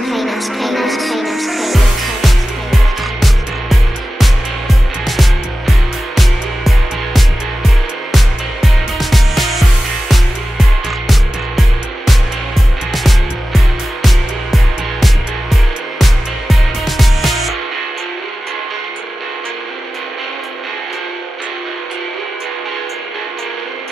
pain, pain, pain, pain, pain.